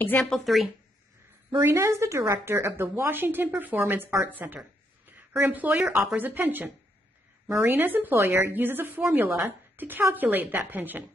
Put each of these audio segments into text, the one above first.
Example 3. Marina is the director of the Washington Performance Arts Center. Her employer offers a pension. Marina's employer uses a formula to calculate that pension.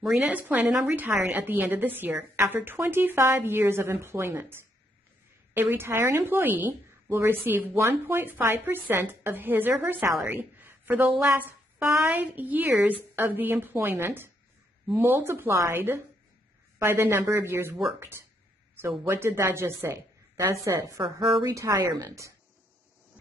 Marina is planning on retiring at the end of this year after 25 years of employment. A retiring employee will receive 1.5% of his or her salary for the last five years of the employment multiplied by the number of years worked. So what did that just say? That said for her retirement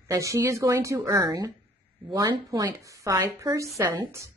that she is going to earn 1.5%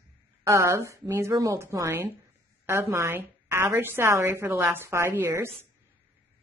of, means we're multiplying, of my average salary for the last five years.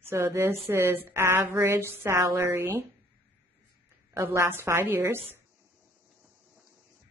So this is average salary of last five years.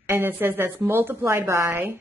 And it says that's multiplied by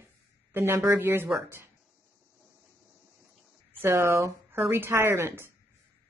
the number of years worked. So her retirement,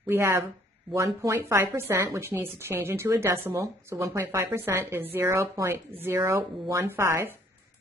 we have 1.5%, which needs to change into a decimal. So 1.5% is 0.015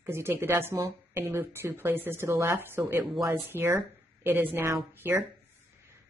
because you take the decimal and you move two places to the left. So it was here. It is now here.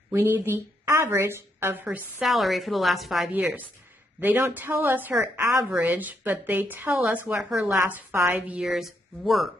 We need the average of her salary for the last five years. They don't tell us her average, but they tell us what her last five years were.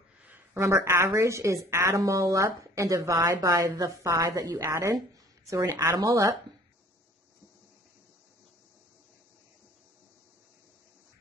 Remember, average is add them all up and divide by the five that you added. So we're going to add them all up.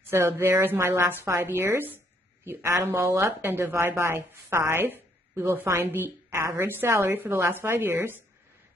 So there's my last five years. If you add them all up and divide by five, we will find the average salary for the last five years.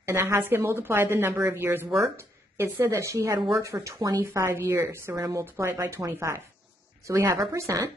And that has to get multiplied the number of years worked. It said that she had worked for 25 years. So we're going to multiply it by 25. So we have our percent.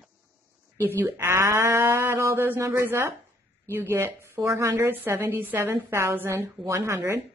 If you add all those numbers up, you get 477,100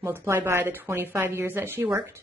multiplied by the 25 years that she worked.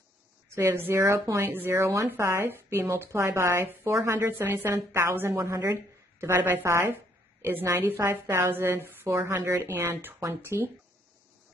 So we have 0.015 being multiplied by 477,100 divided by 5 is 95,420.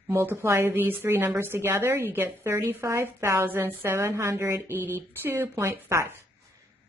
Multiply these three numbers together, you get 35,782.5.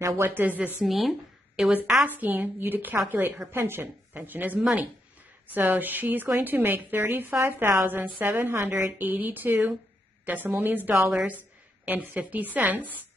Now what does this mean? It was asking you to calculate her pension. Pension is money. So she's going to make 35,782, decimal means dollars, and 50 cents.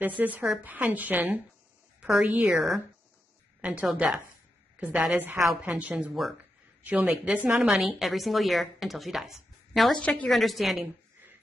This is her pension per year until death, because that is how pensions work. She'll make this amount of money every single year until she dies. Now let's check your understanding.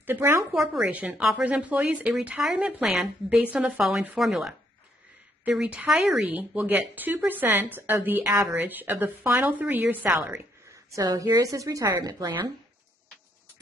The Brown Corporation offers employees a retirement plan based on the following formula. The retiree will get 2% of the average of the final three years salary. So here is his retirement plan.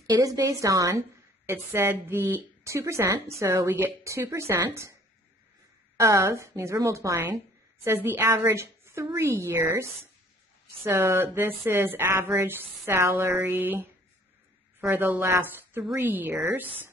It is based on, it said the 2%, so we get 2% of, means we're multiplying, says the average three years. So this is average salary for the last three years.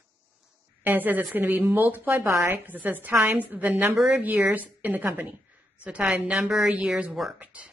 And it says it's going to be multiplied by, because it says times the number of years in the company. So time number of years worked.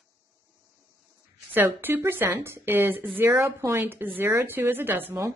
So 2% is 0.02 as a decimal.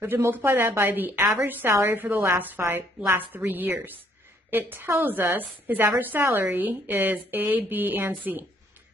We have to multiply that by the average salary for the last five, last three years. It tells us his average salary is A, B, and C.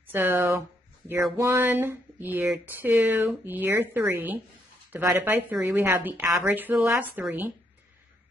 So year one, year two, year three, divided by three, we have the average for the last three.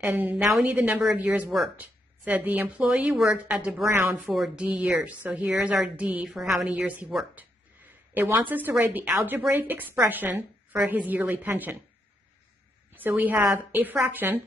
And now we need the number of years worked. Said the employee worked at the Brown for D years. So here's our D for how many years he worked. It wants us to write the algebraic expression for his yearly pension. So we have a fraction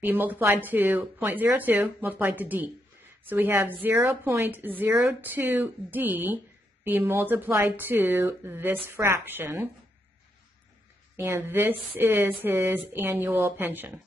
be multiplied to 0.02 multiplied to d. So we have 0.02d be multiplied to this fraction. And this is his annual pension.